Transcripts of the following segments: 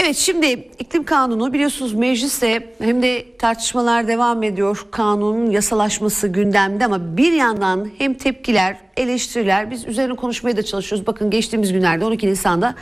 Evet şimdi iklim kanunu biliyorsunuz mecliste hem de tartışmalar devam ediyor. Kanunun yasalaşması gündemde ama bir yandan hem tepkiler, eleştiriler biz üzerine konuşmaya da çalışıyoruz. Bakın geçtiğimiz günlerde 12 Nisan'da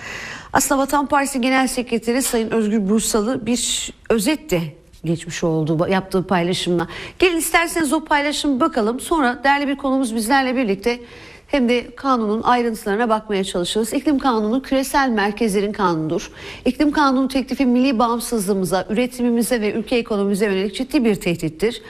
aslında Vatan Partisi Genel Sekreteri Sayın Özgür Bursalı bir özet de geçmiş oldu yaptığı paylaşımla. Gelin isterseniz o paylaşımı bakalım. Sonra değerli bir konumuz bizlerle birlikte hem de kanunun ayrıntılarına bakmaya çalışırız. İklim kanunu küresel merkezlerin kanunudur. İklim kanunu teklifi milli bağımsızlığımıza, üretimimize ve ülke ekonomimize yönelik ciddi bir tehdittir.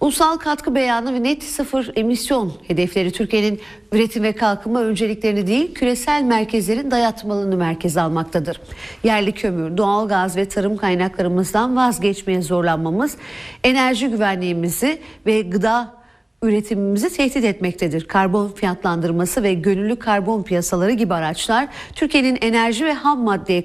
Ulusal katkı beyanı ve net sıfır emisyon hedefleri Türkiye'nin üretim ve kalkınma önceliklerini değil küresel merkezlerin dayatmalını merkeze almaktadır. Yerli kömür, doğal gaz ve tarım kaynaklarımızdan vazgeçmeye zorlanmamız enerji güvenliğimizi ve gıda üretimimizi tehdit etmektedir. Karbon fiyatlandırması ve gönüllü karbon piyasaları gibi araçlar Türkiye'nin enerji ve ham madde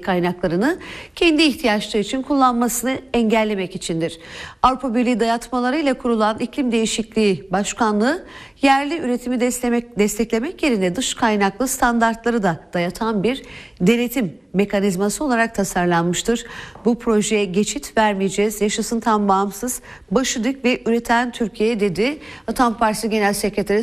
kaynaklarını kendi ihtiyaçları için kullanmasını engellemek içindir. Avrupa Birliği dayatmalarıyla kurulan iklim değişikliği başkanlığı yerli üretimi desteklemek, desteklemek yerine dış kaynaklı standartları da dayatan bir denetim mekanizması olarak tasarlanmıştır. Bu projeye geçit vermeyeceğiz. Yaşasın tam bağımsız, başı ve üreten Türkiye dedi. Vatan Partisi Genel Sekreteri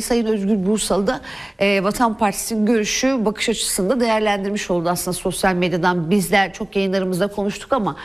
Sayın Özgür Bursalı da e, Vatan Partisi'nin görüşü, bakış açısında değerlendirmiş oldu aslında sosyal medyadan. Bizler çok yayınlarımızda konuştuk ama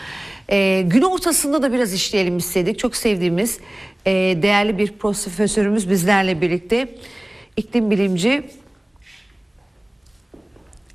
e, gün ortasında da biraz işleyelim istedik. Çok sevdiğimiz e, değerli bir profesörümüz bizlerle birlikte. iklim bilimci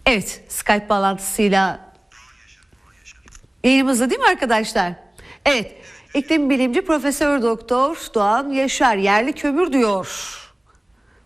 Evet, Skype bağlantısıyla yayınımızda değil mi arkadaşlar? Evet, iklim bilimci Profesör Doktor Doğan Yaşar yerli kömür diyor.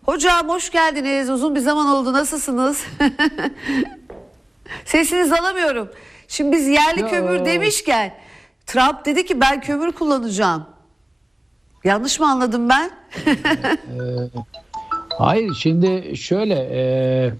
Hocam hoş geldiniz. Uzun bir zaman oldu. Nasılsınız? Sesinizi alamıyorum. Şimdi biz yerli Ya. kömür demişken Trump dedi ki ben kömür kullanacağım. Yanlış mı anladım ben? Hayır şimdi şöyle e,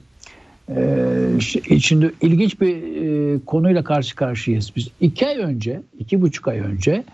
e, şimdi ilginç bir e, konuyla karşı karşıyayız biz. İki ay önce, iki buçuk ay önce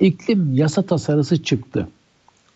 iklim yasa tasarısı çıktı.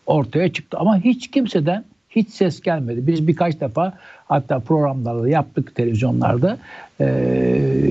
Ortaya çıktı ama hiç kimseden hiç ses gelmedi. Biz birkaç defa hatta programlarda yaptık televizyonlarda e,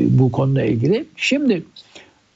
bu konuyla ilgili. Şimdi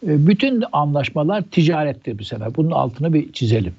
bütün anlaşmalar ticarettir bu sefer. Bunun altını bir çizelim.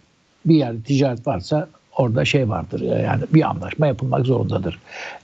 Bir yerde ticaret varsa orada şey vardır. Yani bir anlaşma yapılmak zorundadır.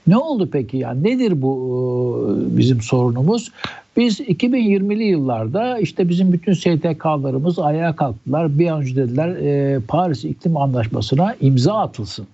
Ne oldu peki yani nedir bu e, bizim sorunumuz? Biz 2020'li yıllarda işte bizim bütün STK'larımız ayağa kalktılar. Bir an önce dediler e, Paris İklim Anlaşması'na imza atılsın.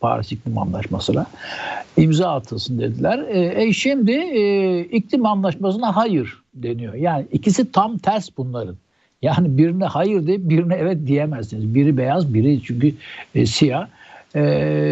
Paris İklim Anlaşması'na imza atılsın dediler. E, e, şimdi e, iklim anlaşmasına hayır deniyor. Yani ikisi tam ters bunların. Yani birine hayır deyip birine evet diyemezsiniz. Biri beyaz, biri çünkü e, siyah. E,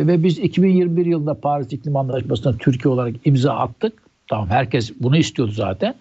ve biz 2021 yılında Paris İklim Anlaşması'na Türkiye olarak imza attık. Tamam herkes bunu istiyordu zaten.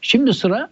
Şimdi sıra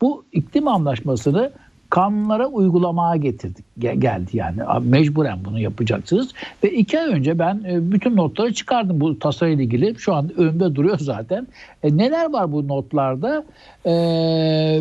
bu iklim anlaşmasını kanunlara uygulamaya getirdik. Ge- geldi yani. Mecburen bunu yapacaksınız. Ve iki ay önce ben e, bütün notları çıkardım bu tasarıyla ilgili. Şu an önümde duruyor zaten. E, neler var bu notlarda? E,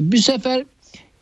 bir sefer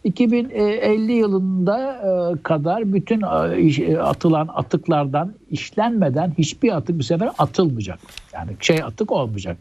2050 yılında e, kadar bütün e, atılan atıklardan işlenmeden hiçbir atık bir sefer atılmayacak. Yani şey atık olmayacak.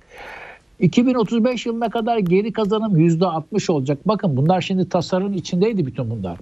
2035 yılına kadar geri kazanım %60 olacak. Bakın bunlar şimdi tasarının içindeydi bütün bunlar.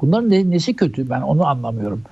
Bunların ne- nesi kötü ben onu anlamıyorum.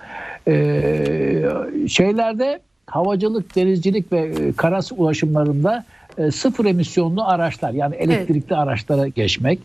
Ee, şeylerde havacılık, denizcilik ve e, karası ulaşımlarında e, sıfır emisyonlu araçlar yani elektrikli araçlara geçmek.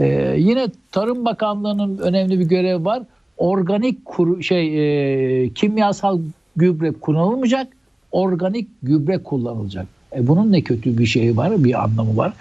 Ee, yine Tarım Bakanlığı'nın önemli bir görevi var. Organik kuru, şey e, kimyasal gübre kullanılmayacak, organik gübre kullanılacak. E bunun ne kötü bir şeyi var, bir anlamı var.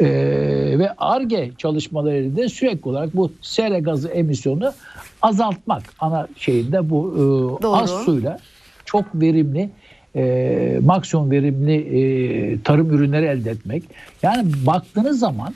E, ve ARGE çalışmalarında sürekli olarak bu sera gazı emisyonu azaltmak ana şeyinde bu e, Doğru. az suyla çok verimli e, maksimum verimli e, tarım ürünleri elde etmek. Yani baktığınız zaman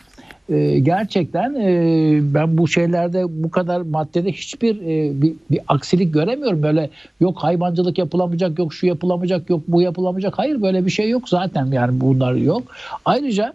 e, gerçekten e, ben bu şeylerde bu kadar maddede hiçbir e, bir, bir aksilik göremiyorum. Böyle yok hayvancılık yapılamayacak, yok şu yapılamayacak, yok bu yapılamayacak. Hayır böyle bir şey yok zaten yani bunlar yok. Ayrıca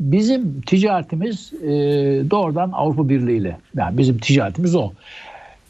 bizim ticaretimiz e, doğrudan Avrupa Birliği ile. Yani bizim ticaretimiz o.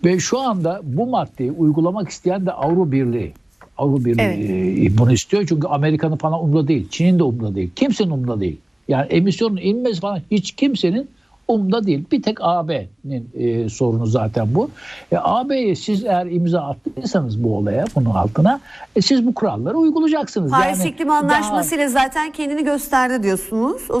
Ve şu anda bu maddeyi uygulamak isteyen de Avrupa Birliği. Avrupa Birliği e, bunu istiyor çünkü Amerika'nın falan umurunda değil. Çin'in de umurunda değil. Kimsenin umurunda değil. Yani emisyonun inmesi falan hiç kimsenin umda değil. Bir tek AB'nin e, sorunu zaten bu. E, AB'ye siz eğer imza attıysanız bu olaya, bunun altına e, siz bu kuralları uygulayacaksınız. Paris yani İklim Anlaşması ile zaten kendini gösterdi diyorsunuz. O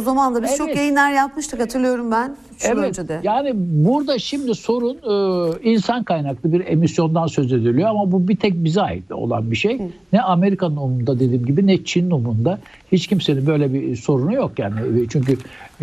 zaman da biz çok Evet. yayınlar yapmıştık hatırlıyorum ben. Evet. önce de. Yani burada şimdi sorun e, insan kaynaklı bir emisyondan söz ediliyor ama bu bir tek bize ait olan bir şey. Ne Amerika'nın umurunda dediğim gibi ne Çin'in umurunda. Hiç kimsenin böyle bir sorunu yok yani. Çünkü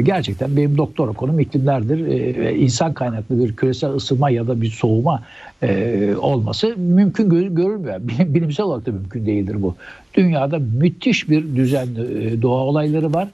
gerçekten benim doktora konum iklimlerdir. E, insan kaynaklı bir küresel ısınma ya da bir soğuma e, olması mümkün gör- görülmüyor. Bilim- Bilimsel olarak da mümkün değildir bu. Dünyada müthiş bir düzenli e, doğa olayları var.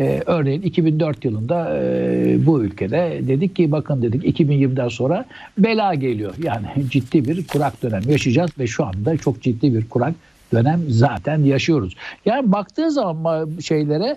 Ee, örneğin 2004 yılında e, bu ülkede dedik ki bakın dedik 2020'den sonra bela geliyor. Yani ciddi bir kurak dönem yaşayacağız ve şu anda çok ciddi bir kurak dönem zaten yaşıyoruz. Yani baktığı zaman ma- şeylere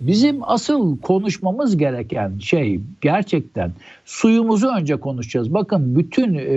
bizim asıl konuşmamız gereken şey gerçekten suyumuzu önce konuşacağız. Bakın bütün e,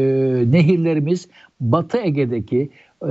nehirlerimiz Batı Ege'deki e,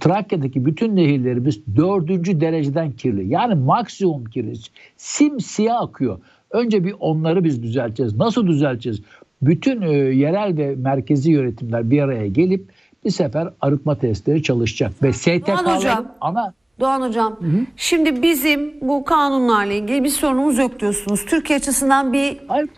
Trakya'daki bütün nehirlerimiz dördüncü dereceden kirli. Yani maksimum kirli. Simsiyah akıyor. Önce bir onları biz düzelteceğiz. Nasıl düzelteceğiz? Bütün e, yerel ve merkezi yönetimler bir araya gelip bir sefer arıtma testleri çalışacak. Ve STK'ların ana Doğan Hocam, şimdi bizim bu kanunlarla ilgili bir sorunumuz yok diyorsunuz. Türkiye açısından bir Hayır,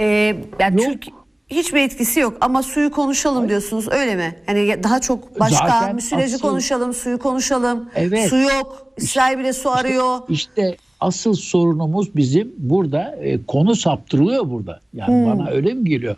e, yani Yok. Türk hiçbir etkisi yok ama suyu konuşalım diyorsunuz öyle mi? Yani daha çok başka Zaten müsilajı asıl- konuşalım, suyu konuşalım. Evet. Su yok. İsrail bile su arıyor. İşte asıl sorunumuz bizim burada e, konu saptırılıyor burada. Yani bana öyle mi geliyor?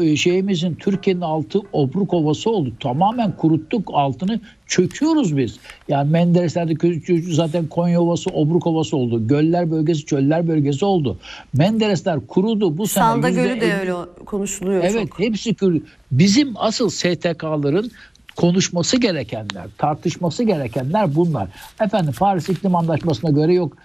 E, şeyimizin Türkiye'nin altı obruk ovası oldu. Tamamen kuruttuk altını çöküyoruz biz. Yani Menderesler'de zaten Konya Ovası obruk ovası oldu. Göller bölgesi çöller bölgesi oldu. Menderesler kurudu bu sene. Sanda yüzde Gölü de öyle konuşuluyor Evet çok. hepsi kürü. Bizim asıl STK'ların konuşması gerekenler, tartışması gerekenler bunlar. Efendim Paris İklim Anlaşması'na göre yok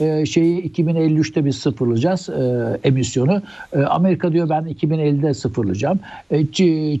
e, şeyi 2053'te biz sıfırlayacağız e, emisyonu. E, Amerika diyor ben 2050'de sıfırlayacağım. E,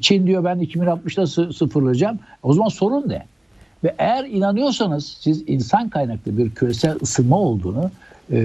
Çin diyor ben 2060'da sı- sıfırlayacağım. O zaman sorun ne? Ve eğer inanıyorsanız siz insan kaynaklı bir küresel ısınma olduğunu e,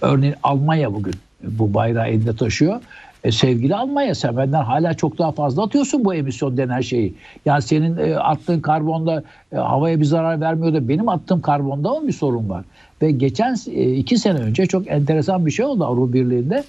örneğin Almanya bugün bu bayrağı elinde taşıyor. E, sevgili Almanya sen benden hala çok daha fazla atıyorsun bu emisyon denen şeyi. Yani senin e, attığın karbonda e, havaya bir zarar vermiyor da benim attığım karbonda mı bir sorun var? Ve geçen e, iki sene önce çok enteresan bir şey oldu Avrupa Birliği'nde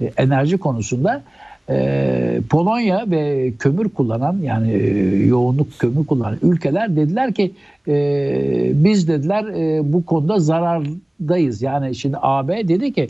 e, enerji konusunda. E, Polonya ve kömür kullanan yani e, yoğunluk kömür kullanan ülkeler dediler ki e, biz dediler e, bu konuda zarardayız. Yani şimdi AB dedi ki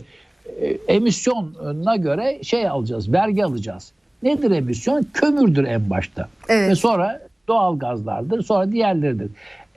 e, emisyona göre şey alacağız, vergi alacağız. Nedir emisyon? Kömürdür en başta. Evet. Ve sonra doğal gazlardır, sonra diğerleridir.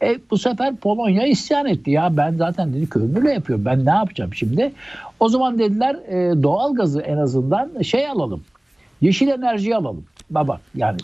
E, bu sefer Polonya isyan etti. Ya ben zaten dedi kömürle yapıyorum. Ben ne yapacağım şimdi? O zaman dediler e, doğal gazı en azından şey alalım. Yeşil enerjiyi alalım. Baba yani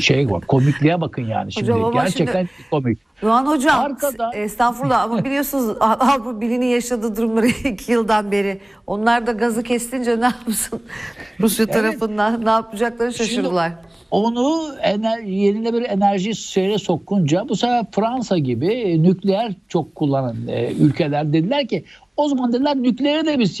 şey var komikliğe bakın yani şimdi. Hocam Gerçekten komik. Doğan Hocam, Arkada- estağfurullah ama biliyorsunuz Avrupa Birliği'nin yaşadığı durumları iki yıldan beri. Onlar da gazı kestince ne yapsın Rusya tarafından ne yapacaklarını şaşırdılar. Onu ener, yenilenebilir enerji şeye sokunca bu sefer Fransa gibi nükleer çok kullanan e, ülkeler dediler ki o zaman dediler nükleeri de biz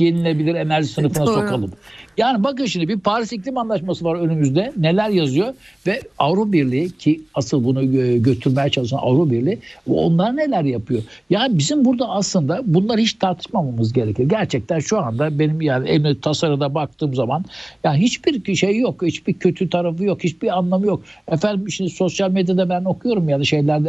yenilenebilir enerji sınıfına Doğru. sokalım. Yani bakın şimdi bir Paris İklim Anlaşması var önümüzde. Neler yazıyor ve Avrupa Birliği ki asıl bunu gö- götürmeye çalışan Avrupa Birliği onlar neler yapıyor? Yani bizim burada aslında bunları hiç tartışmamamız gerekir. Gerçekten şu anda benim yani elimde tasarıda baktığım zaman yani hiçbir şey yok. Hiçbir kötü tarafı yok. Hiçbir anlamı yok. Efendim şimdi sosyal medyada ben okuyorum ya da şeylerde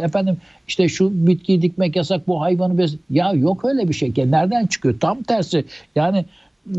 efendim işte şu bitkiyi dikmek yasak bu hayvanı bes ya yok öyle bir şey. Nereden çıkıyor? Tam tersi. Yani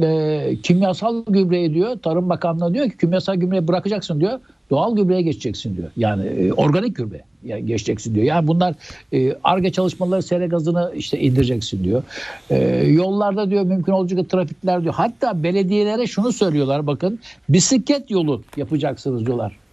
e, kimyasal gübreyi diyor Tarım Bakanlığı diyor ki kimyasal gübreyi bırakacaksın diyor. Doğal gübreye geçeceksin diyor. Yani e, organik gübre geçeceksin diyor. Yani bunlar e, arge çalışmaları sera gazını işte indireceksin diyor. E, yollarda diyor mümkün olacak trafikler diyor. Hatta belediyelere şunu söylüyorlar bakın bisiklet yolu yapacaksınız diyorlar.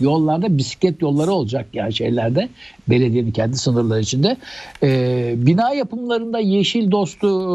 Yollarda bisiklet yolları olacak yani şeylerde belediyenin kendi sınırları içinde. Ee, bina yapımlarında yeşil dostu e,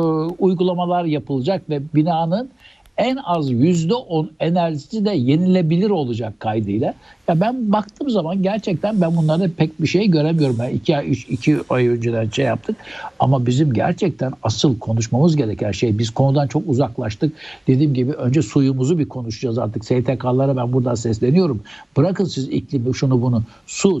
uygulamalar yapılacak ve binanın en az yüzde on enerjisi de yenilebilir olacak kaydıyla. Ya ben baktığım zaman gerçekten ben bunlarda pek bir şey göremiyorum. Yani iki, ay, üç, iki ay önceden şey yaptık. Ama bizim gerçekten asıl konuşmamız gereken şey biz konudan çok uzaklaştık. Dediğim gibi önce suyumuzu bir konuşacağız artık. STK'lara ben buradan sesleniyorum. Bırakın siz iklimi şunu bunu. Su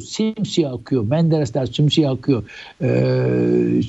simsiyah akıyor. Menderesler simsiyah akıyor. Ee,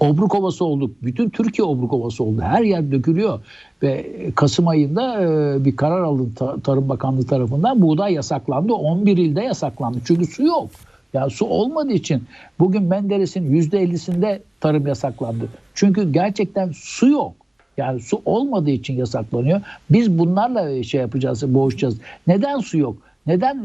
Obruk Ovası olduk. Bütün Türkiye Obruk Ovası oldu. Her yer dökülüyor. Ve Kasım ayında e, bir karar alındı Ta- Tarım Bakanlığı tarafından. Buğday yasaklandı. 11 ilde yasaklandı. Çünkü su yok. Yani su olmadığı için bugün Menderes'in %50'sinde tarım yasaklandı. Çünkü gerçekten su yok. Yani su olmadığı için yasaklanıyor. Biz bunlarla şey yapacağız, boğuşacağız. Neden su yok? Neden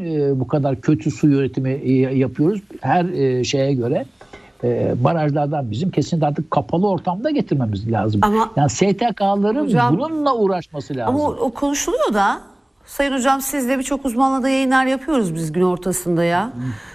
e, bu kadar kötü su yönetimi e, yapıyoruz? Her e, şeye göre e, barajlardan bizim kesinlikle artık kapalı ortamda getirmemiz lazım. Ama- yani STK'ların Hocam- bununla uğraşması lazım. Ama o, konuşuluyor da Sayın Hocam sizle birçok uzmanla da yayınlar yapıyoruz biz gün ortasında ya.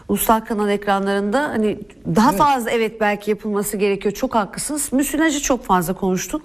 Ulusal kanal ekranlarında hani daha fazla evet belki yapılması gerekiyor. Çok haklısınız. Müsilajı çok fazla konuştuk.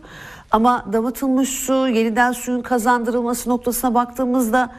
Ama damıtılmış su, yeniden suyun kazandırılması noktasına baktığımızda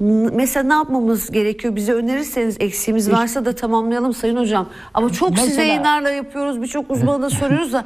mesela ne yapmamız gerekiyor? Bize önerirseniz eksiğimiz varsa da tamamlayalım Sayın Hocam. Ama çok size Mesela- yayınlarla yapıyoruz. Birçok uzmana da soruyoruz da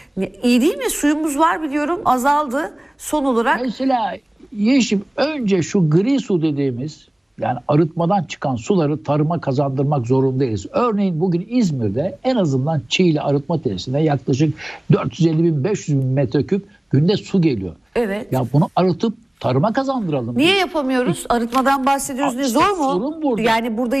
iyi değil mi? Suyumuz var biliyorum azaldı. Son olarak Mesela Yeşim önce şu gri su dediğimiz yani arıtmadan çıkan suları tarıma kazandırmak zorundayız. Örneğin bugün İzmir'de en azından Çiğli arıtma tesisine yaklaşık 450 bin 500 bin metreküp günde su geliyor. Evet. Ya bunu arıtıp tarıma kazandıralım. Niye yapamıyoruz? Arıtmadan bahsediyoruz. İşte zor mu? sorun burada. Yani burada Ve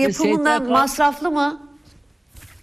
yapımında STK masraflı mı?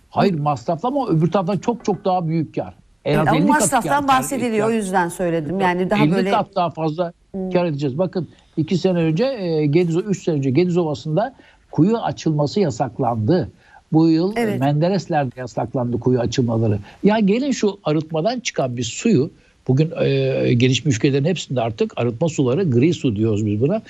Hayır masraflı ama öbür taraftan çok çok daha büyük kar. En az Ama 50 kat masraftan kar- bahsediliyor. kar- O yüzden söyledim. Yani daha 50 böyle kat daha fazla kar edeceğiz. Bakın iki sene önce e, Gediz, 3 sene önce Gediz Ovası'nda kuyu açılması yasaklandı. Bu yıl Evet. evet. Menderesler'de yasaklandı kuyu açılmaları. Ya gelin şu arıtmadan çıkan bir suyu Bugün e, gelişmiş ülkelerin hepsinde artık arıtma suları gri su diyoruz biz buna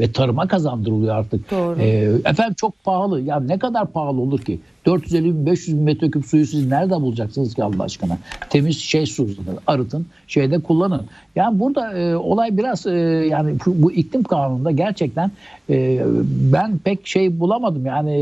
ve tarıma kazandırılıyor artık. Doğru. E, efendim çok pahalı. Ya ne kadar pahalı olur ki? 450 bin 500 bin metreküp suyu siz nerede bulacaksınız ki Allah aşkına? Temiz şey su arıtın şeyde kullanın. Yani burada e, olay biraz e, yani bu, bu iklim kanununda gerçekten e, ben pek şey bulamadım. Yani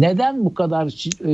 neden bu kadar e,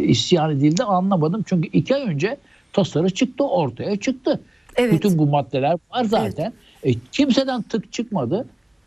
isyan edildi anlamadım. Çünkü iki ay önce tasarı çıktı ortaya çıktı. Evet. Bütün bu maddeler var zaten. E, kimseden tık çıkmadı.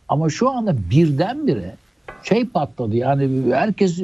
Ama şu anda birdenbire şey patladı. Yani herkes e,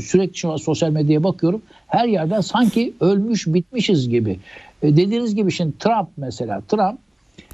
sürekli şu sosyal medyaya bakıyorum. Her yerden sanki ölmüş bitmişiz gibi. E, dediğiniz gibi şimdi Trump mesela Trump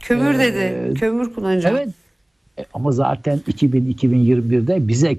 kömür Ee, dedi. Kömür kullanacağım. evet e, ama zaten 2000-2021'de bize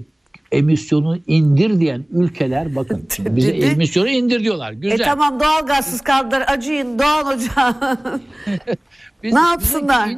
emisyonu indir diyen ülkeler bakın bize emisyonu indir diyorlar. E Güzel. tamam doğalgazsız kaldılar. Acıyın Doğan Hocam. Biz- Ne yapsınlar?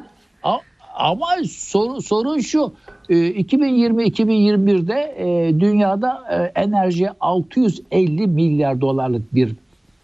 Ama sorun, sorun şu. e, 2020-2021'de e, dünyada e, enerjiye 650 milyar dolarlık bir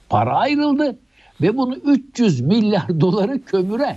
para ayrıldı ve bunu 300 milyar doları kömüre.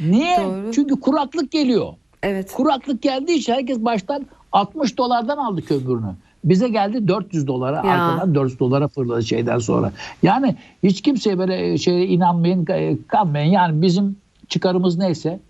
Niye? Doğru. Çünkü kuraklık geliyor. evet. Kuraklık geldiği için herkes baştan 60 dolardan aldı kömürünü. Bize geldi 400 dolara Ya. arkadan 400 dolara fırladı şeyden sonra. Yani hiç kimseye böyle şeye inanmayın e, kanmayın. Yani bizim çıkarımız neyse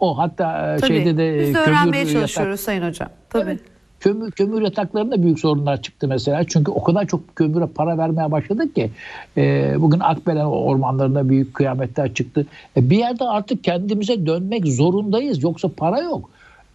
o hatta e, Tabii. şeyde de Biz de kömür öğrenmeye yatak- çalışıyoruz Sayın Hocam. Tabii. Evet. Kömür, kömür yataklarında büyük sorunlar çıktı mesela. Çünkü o kadar çok kömüre para vermeye başladık ki e, bugün Akbelen ormanlarında büyük kıyametler çıktı. E, bir yerde artık kendimize dönmek zorundayız. Yoksa para yok.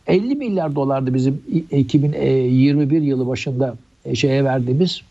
50 milyar dolardı bizim i- 2021 yılı başında e, şeye verdiğimiz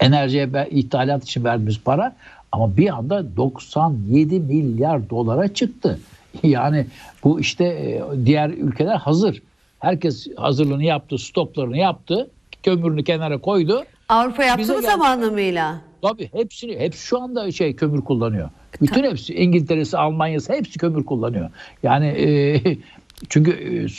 enerjiye ithalat için verdiğimiz para ama bir anda 97 milyar dolara çıktı. Yani bu işte e, diğer ülkeler hazır. Herkes hazırlığını yaptı, stoklarını yaptı, kömürünü kenara koydu. Avrupa yaptı mı tam anlamıyla? Tabii hepsini, hepsi şu anda şey kömür kullanıyor. Bütün hepsi İngiltere'si, Almanya'sı hepsi kömür kullanıyor. Yani e, çünkü e,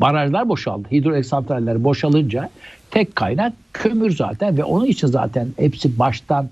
barajlar boşaldı. Hidroelektrik santraller boşalınca tek kaynak kömür zaten ve onun için zaten hepsi baştan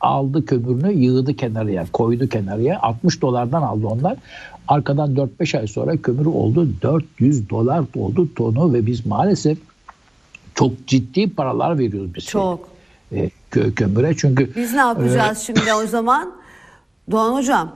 aldı kömürünü yığdı kenarıya, koydu kenarıya. 60 dolardan aldı onlar. Arkadan 4-5 ay sonra kömür oldu 400 dolar oldu tonu ve biz maalesef çok ciddi paralar veriyoruz biz. Çok. e, kö- kömüre çünkü Biz ne yapacağız şimdi o zaman? Doğan Hocam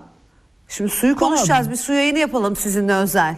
Şimdi suyu konuşacağız. Bir su yayını yapalım sizinle özel.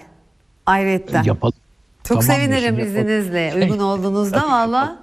Ayrıca. Yapalım. Çok Tamam, sevinirim yapalım. izninizle. Uygun olduğunuzda valla.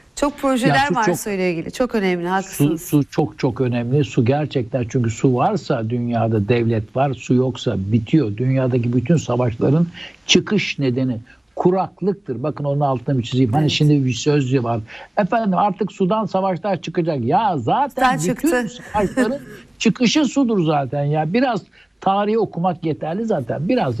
Çok projeler su var çok- suyla ilgili. Çok önemli. Su, Haklısınız. su çok çok önemli. Su gerçekten çünkü su varsa dünyada devlet var, su yoksa bitiyor. Dünyadaki bütün savaşların çıkış nedeni kuraklıktır. Bakın onun altını bir çizeyim. Hani Evet. şimdi bir söz var. Efendim artık sudan savaşlar çıkacak. Ya zaten Sudan bütün çıktı. savaşların çıkışı sudur zaten ya. Biraz tarihi okumak yeterli zaten. Biraz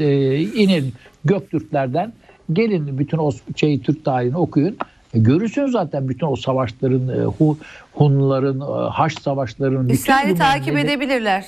e, inin Göktürklerden gelin bütün o şey Türk tarihini okuyun. E, görürsünüz zaten bütün o savaşların, e, Hu, Hunların, e, Haç savaşlarının. İsrail'i takip edebilirler.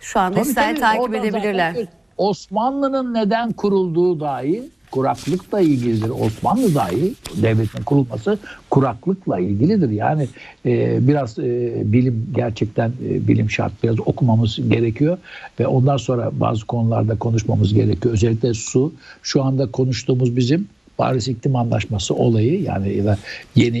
Şu anda İsrail'i takip edebilirler. Osmanlı'nın neden kurulduğu dahi kuraklıkla ilgilidir. Osmanlı dahi devletin kurulması kuraklıkla ilgilidir. Yani e, biraz e, bilim gerçekten e, bilim şart. Biraz okumamız gerekiyor ve ondan sonra bazı konularda konuşmamız gerekiyor. Özellikle su şu anda konuştuğumuz bizim Paris İklim Anlaşması olayı yani ya da yeni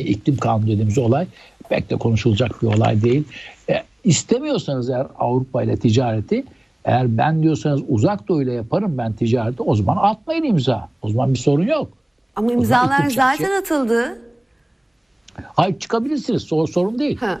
iklim kanunu dediğimiz olay pek de konuşulacak bir olay değil. E, istemiyorsanız eğer Avrupa ile ticareti eğer ben diyorsanız uzak doğuyla yaparım ben ticareti o zaman atmayın imza. O zaman bir sorun yok. Ama imzalar zaten atıldı. Hayır çıkabilirsiniz so- sorun değil. Ha.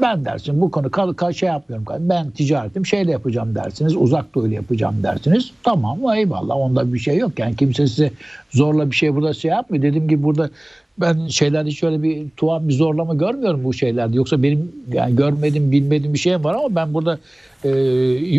Ben dersin bu konu kal kal- şey yapmıyorum. Ben ticaretim şeyle yapacağım dersiniz. Uzak doğuyla yapacağım dersiniz. Tamam eyvallah onda bir şey yok. Yani kimse size zorla bir şey burada şey yapmıyor. Dediğim gibi burada ben şeylerde şöyle bir tuhaf bir zorlama görmüyorum bu şeylerde. Yoksa benim yani görmedim bilmediğim bir şeyim var ama ben burada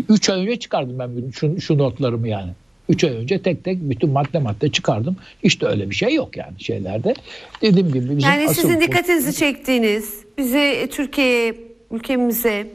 3 ay önce çıkardım ben şu, şu notlarımı yani. 3 ay önce tek tek bütün madde madde çıkardım. İşte öyle bir şey yok yani şeylerde. Dediğim gibi bizim Yani asıl sizin dikkatinizi çektiğiniz, bizi Türkiye'ye, ülkemize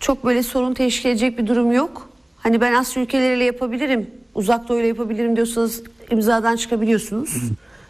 çok böyle sorun teşkil edecek bir durum yok. Hani ben Asya ülkeleriyle yapabilirim, uzak doğuyla yapabilirim diyorsanız imzadan çıkabiliyorsunuz.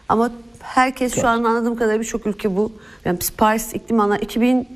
Ama herkes şu an anladığım kadarıyla birçok ülke bu. Yani Paris İklim Anlaşması 2000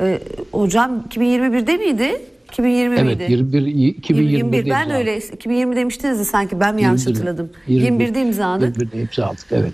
e, hocam 2021'de miydi? 2020 Evet miydi? 21 2021 ben öyle 2020 demiştiniz de sanki ben mi yanlış 21'de. hatırladım? 21'de 21'de imzaladık. 21'de imza aldık evet.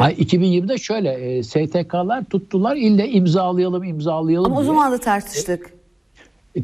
Ay, 2020'de şöyle e, STK'lar tuttular ille imzalayalım imzalayalım Ama o diye. zaman da tartıştık.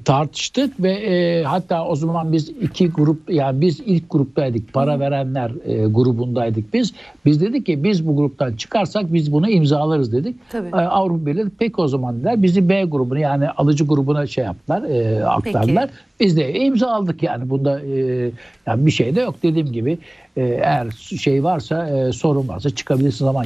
Tartıştık ve e, hatta o zaman biz iki grup yani biz ilk gruptaydık para verenler e, grubundaydık biz. Biz dedik ki biz bu gruptan çıkarsak biz bunu imzalarız dedik. Tabii. E, Avrupa Birliği peki o zaman dediler. Bizi B grubuna yani alıcı grubuna şey yaptılar e, aktardılar. Biz de imza aldık yani. Bunda e, yani bir şey de yok. Dediğim gibi e, eğer şey varsa e, sorun varsa çıkabilirsiniz ama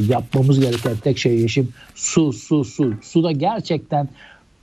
yapmamız gereken tek şey yeşim su su su. Suda gerçekten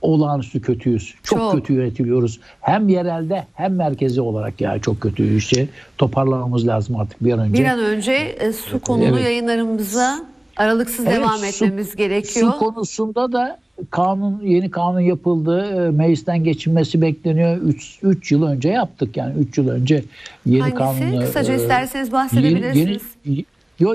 olağanüstü kötüyüz. Çok, Çok. kötü yönetiliyoruz. Hem yerelde hem merkezi olarak ya çok kötü işte toparlamamız lazım artık bir an önce. Bir an önce e, su konulu Evet. yayınlarımıza aralıksız Evet, devam su- etmemiz gerekiyor. Su konusunda da kanun yeni kanun yapıldı. E, Meclisten geçilmesi bekleniyor. 3 yıl önce yaptık yani 3 yıl önce yeni Hangisi? kanunu. Kısaca e, isterseniz Yeni, bahsedebilirsiniz. yeni, yo,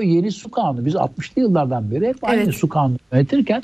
yeni su kanunu. Biz 60'lı yıllardan beri hep aynı Evet. su kanunu yönetirken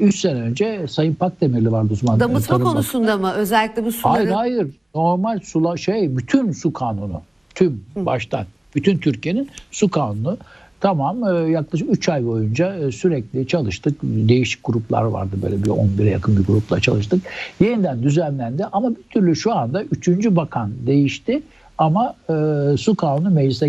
3 sene önce Sayın Pakdemirli vardı uzman. e, Damıtma Bakanı. konusunda mı? Özellikle bu suları. Hayır hayır. Normal sula şey bütün su kanunu. Tüm baştan. Bütün Türkiye'nin su kanunu. Tamam e, yaklaşık 3 ay boyunca e, sürekli çalıştık. Değişik gruplar vardı böyle bir 11'e yakın bir grupla çalıştık. Yeniden düzenlendi ama bir türlü şu anda 3. bakan değişti. Ama e, su kanunu meclise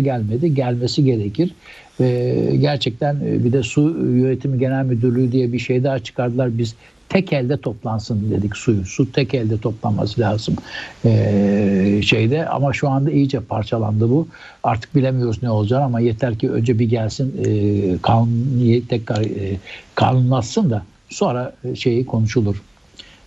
gelmedi. Gelmesi gerekir. Ve gerçekten e, bir de su yönetimi genel müdürlüğü diye bir şey daha çıkardılar. Biz tek elde toplansın dedik suyu. Su tek elde toplanması lazım ee, şeyde ama şu anda iyice parçalandı bu. Artık bilemiyoruz ne olacağını ama yeter ki önce bir gelsin e, kanun tekrar e, kanunlaşsın da sonra e, şeyi konuşulur.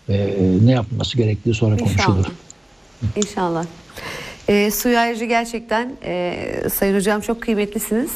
E, ne yapılması gerektiği sonra konuşulur. İnşallah. E, suyu ayrıca gerçekten e, Sayın Hocam çok kıymetlisiniz.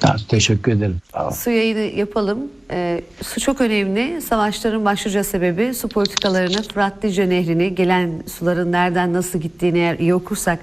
Ha, teşekkür ederim. Sağ olun. Su yayını yapalım. E, su çok önemli. Savaşların başlıca sebebi su politikalarını, Fırat Dicle Nehri'ni, gelen suların nereden nasıl gittiğini eğer iyi okursak,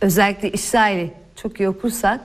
özellikle İsrail'i çok iyi okursak,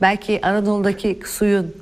belki Anadolu'daki suyun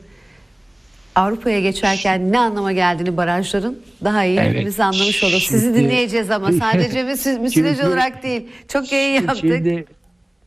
Avrupa'ya geçerken ne anlama geldiğini barajların daha iyi Evet. biz anlamış oluruz. Sizi Şimdi- dinleyeceğiz ama sadece müsilaj Çünkü- olarak değil. Çok yayın yaptık. Şimdi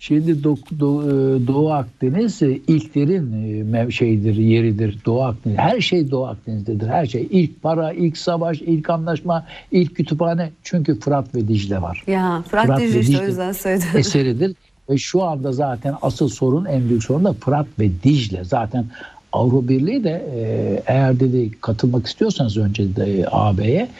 Şimdi Do- Do- e, Doğu Akdeniz e, ilklerin e, şeydir, yeridir. Doğu Akdeniz. Her şey Doğu Akdeniz'dedir. Her şey. İlk para, ilk savaş, ilk anlaşma, ilk kütüphane. Çünkü Fırat ve Dicle var. Ya Fırat, Fırat Dicle işte o yüzden söyledim. eseridir. Ve şu anda zaten asıl sorun en büyük sorun da Fırat ve Dicle. Zaten Avrupa Birliği de e, eğer dedi katılmak istiyorsanız önce de e, AB'ye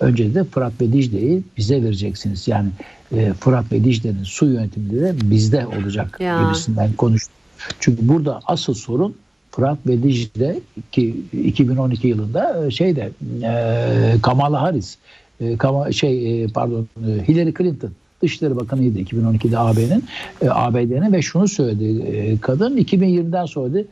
önce de Fırat ve Dicle'yi bize vereceksiniz. Yani e, Fırat ve Dicle'nin su yönetimleri de bizde olacak Ya. gibisinden konuştu. Çünkü burada asıl sorun Fırat ve Dicle ki 2012 yılında e, şeyde e, Kamala Harris e, Kama, şey e, pardon Hillary Clinton Dışişleri Bakanıydı 2012'de AB'nin e, ABD'nin ve şunu söyledi e, kadın 2020'den sonra dedi,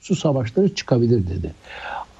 su savaşları çıkabilir dedi.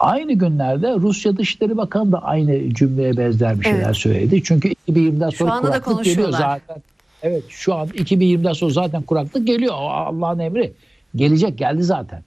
Aynı günlerde Rusya Dışişleri Bakanı da aynı cümleye benzer bir şeyler Evet. söyledi. Çünkü 2020'den sonra anda da kuraklık geliyor zaten. Evet şu an 2020'den sonra zaten kuraklık geliyor. Allah'ın emri. Gelecek geldi zaten.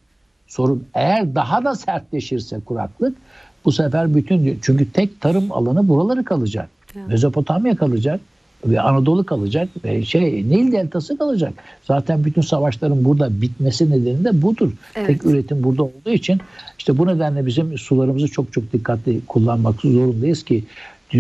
Sorun eğer daha da sertleşirse kuraklık bu sefer bütün çünkü tek tarım alanı buraları kalacak. Ya. Mezopotamya kalacak ve Anadolu kalacak ve şey Nil deltası kalacak. Zaten bütün savaşların burada bitmesi nedeni de budur. Evet. Tek üretim burada olduğu için işte bu nedenle bizim sularımızı çok çok dikkatli kullanmak zorundayız ki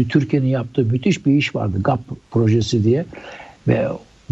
Türkiye'nin yaptığı müthiş bir iş vardı GAP projesi diye ve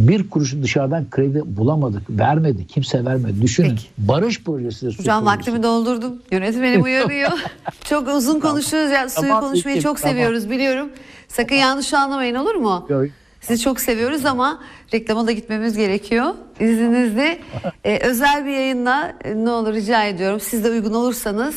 bir kuruşu dışarıdan kredi bulamadık, vermedi, kimse vermedi. Düşünün Peki. barış projesi Hocam vaktimi doldurdum. Yönetmenim uyarıyor. çok uzun konuşuyoruz. Ya, suyu Tamam, konuşmayı peki, çok tamam. seviyoruz biliyorum. Sakın yanlış anlamayın olur mu? Yok. Sizi çok seviyoruz ama reklama da gitmemiz gerekiyor. İzninizle e, özel bir yayınla e, ne olur rica ediyorum. Siz de uygun olursanız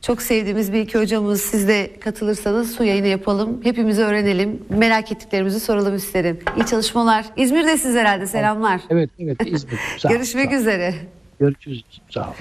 çok sevdiğimiz bir iki hocamız siz de katılırsanız su yayını yapalım. Hepimizi öğrenelim. Merak ettiklerimizi soralım isterim. İyi çalışmalar. İzmir'de siz herhalde selamlar. Evet, evet İzmir. Sağ Görüşmek sağ üzere. Görüşürüz. Sağ ol.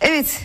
Evet.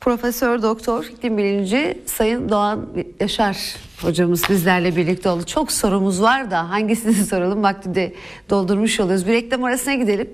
Profesör Doktor iklim bilimci Sayın Doğan Yaşar hocamız bizlerle birlikte oldu. Çok sorumuz var da hangisini soralım vakti de doldurmuş oluyoruz. Bir reklam arasına gidelim.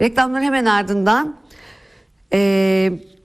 Reklamların hemen ardından eee